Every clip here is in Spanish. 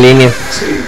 línea. Sí.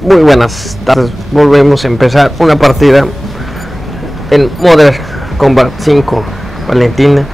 Muy buenas tardes, volvemos a empezar una partida en Modern Combat 5 Valentina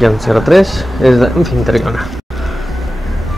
03 es la anfitriona.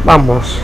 Vamos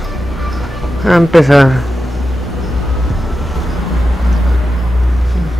a empezar.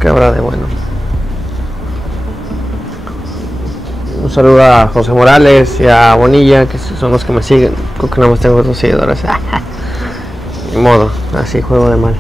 ¿Qué habrá de bueno? Un saludo a José Morales y a Bonilla, que son los que me siguen. Creo que no más tengo dos seguidores. Ni modo, así juego de mal.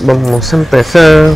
Vamos a empezar.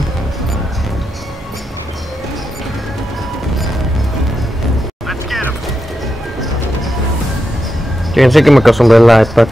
Fíjense que me acostumbré al iPad.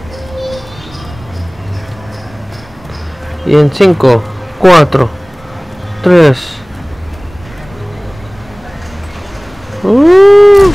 Y en 5, 4, 3. Uh.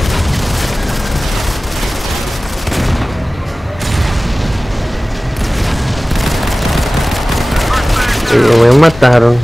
Y me mataron.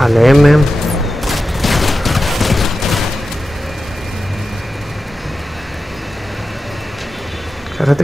Al M.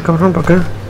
Cabrón para acá.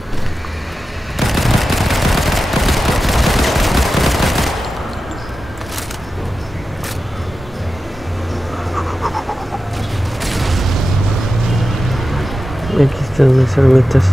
Están unas ermitas.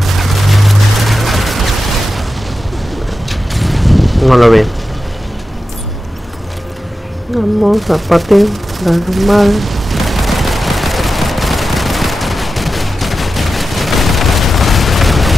No lo vi. Vamos a patear la normal.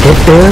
¿Qué pedo?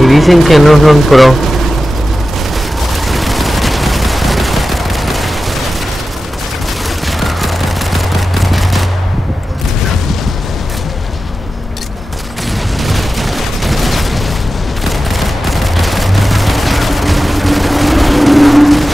Y dicen que no son pro.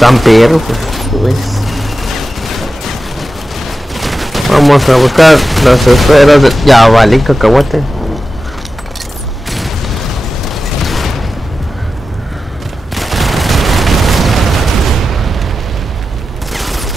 Tan perro, pues. Vamos a buscar las esferas de... Ya vale, cacahuate.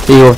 Digo,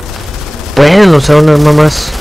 pueden usar unas mamás.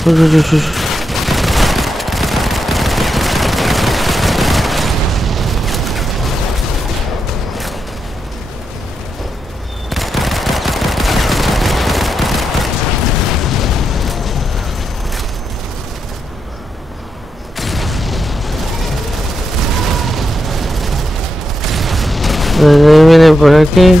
Viene por aquí.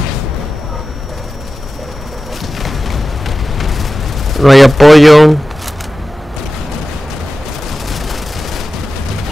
No hay apoyo.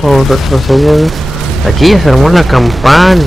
Vamos retrocediendo. Aquí ya se armó la campana.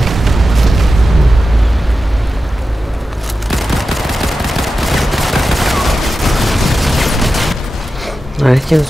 A ver quién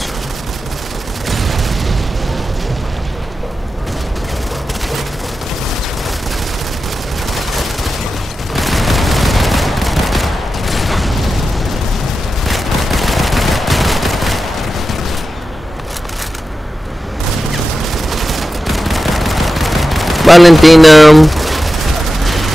Valentina.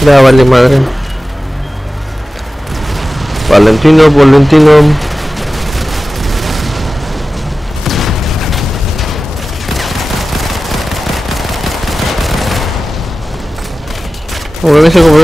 Ya vale madre. Valentino, Valentino. Como ese como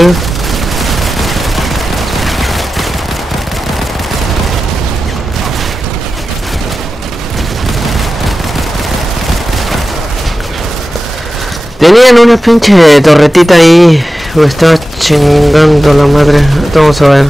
Tenían una pinche torretita ahí. Me estaba chingando la madre. Vamos a ver.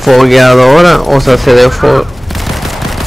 Fogueadora. O sea, se de fo...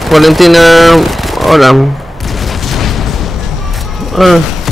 Valentina. Hola. Ah.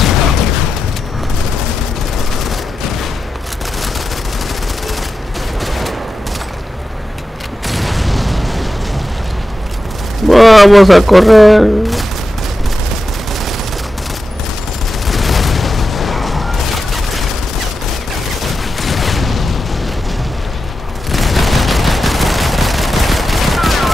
Vamos a correr.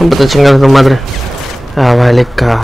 Vete a chingar a tu madre. Ah, vale, ca.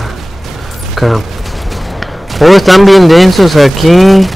ca. Oh, están bien densos aquí.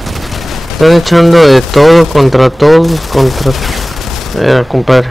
Están echando de todo contra todos. Contra. Era, compadre.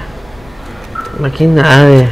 Aquí nadie.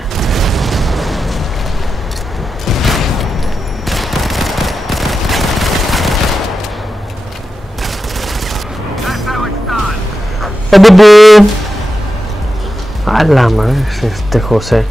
¡Oh, bubu! A la madre, este José.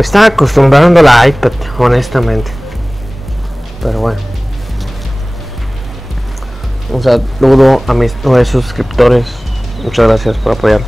Me estaba acostumbrando a la iPad, honestamente. Pero bueno. Un saludo a mis nueve suscriptores. Muchas gracias por apoyar.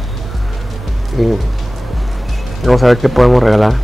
Y vamos a ver qué podemos regalar.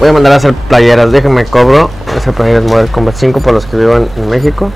Voy a mandar a hacer playeras. Déjenme cobro. Esa playera es Model Combat 5 para los que vivan en México.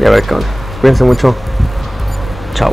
Y a ver qué onda. Cuídense mucho. Chao.